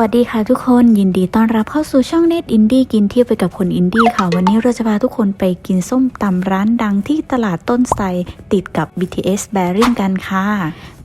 สวัสดีค่ะทุกคนยินดีต้อนรับเข้าสู่ช่องเน็ตอินดี้กินเที่ยวไปกับคนอินดี้ค่ะ วันนี้เราจะพาทุกคนไปกินส้มตำร้านดังที่ตลาดต้นไทรติดกับ BTS b a r r i n g กันค่ะ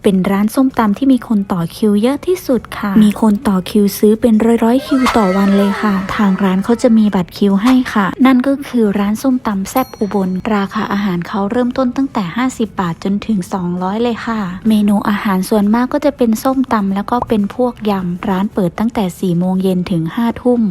เป็นร้านส้มตำที่มีคนต่อคิวเยอะที่สุดค่ะ มีคนต่อคิวซื้อเป็นร้อยร้อยๆคิวต่อวันเลยค่ะ ทางร้านเขาจะมีบัตรคิวให้ค่ะ นั่นก็คือร้านส้มตำแซบอุบล ราคาอาหารเขาเริ่มต้นตั้งแต่ 50 บาทจนถึง 200 เลยค่ะ เมนูอาหารส่วนมากก็จะเป็นส้มตำแล้วก็เป็นพวกยำ ร้านเปิดตั้งแต่4โมงเย็นถึง5ทุ่ม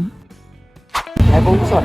ไอ้บุ้งสด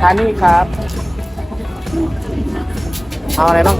ทานนี่ครับ เอาอะไรบ้าง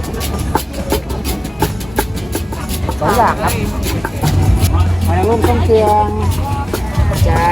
สองอย่างครับหอยนางรมต้มเคียงจ้า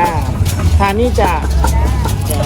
ทานนี่จ้าจ้า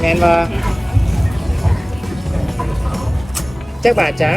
แมนบอเจ้าบาทจ้า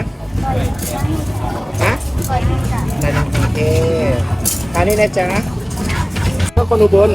ฮะได้หนึ่งโอเคทานนี่นะจ๊ะก็คนอุบล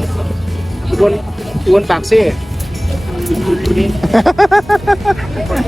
อุบลอุบลปากซี่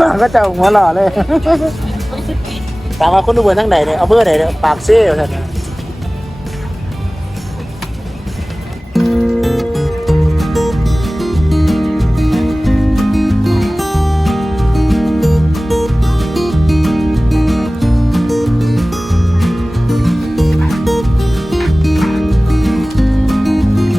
น้องก็จะหัวหล่อเลย ถามว่าคนอุบลทั้งไหนเนี่ยเอาเบอร์ไหนเนี่ยปากเซี่ท่าน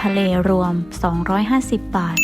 ทะเลรวม 250 บาท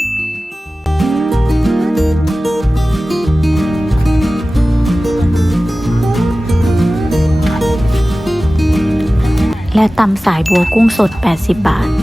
และตำสายบัวกุ้งสด 80 บาท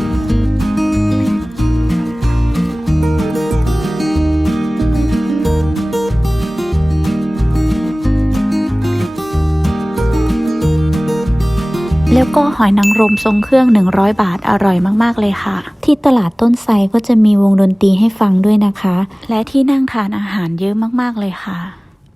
แล้วก็หอยนางรมทรงเครื่อง 100 บาทอร่อยมากๆเลยค่ะ ที่ตลาดต้นไทรก็จะมีวงดนตรีให้ฟังด้วยนะคะ และที่นั่งทานอาหารเยอะมากๆเลยค่ะ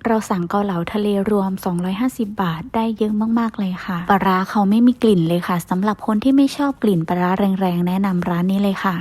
เราสั่งเกาเหลาทะเลรวม 250 บาทได้เยอะมากๆเลยค่ะ ปลาร้าเขาไม่มีกลิ่นเลยค่ะสำหรับคนที่ไม่ชอบกลิ่นปลาร้าแรงๆ แนะนำร้านนี้เลยค่ะ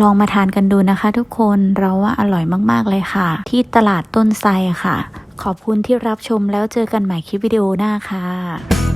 ลองมาทานกันดูนะคะ ทุกคนเราว่าอร่อยมากๆเลยค่ะ ที่ตลาดต้นไทรค่ะ ขอบคุณที่รับชมแล้วเจอกันใหม่คลิปวิดีโอหน้าค่ะ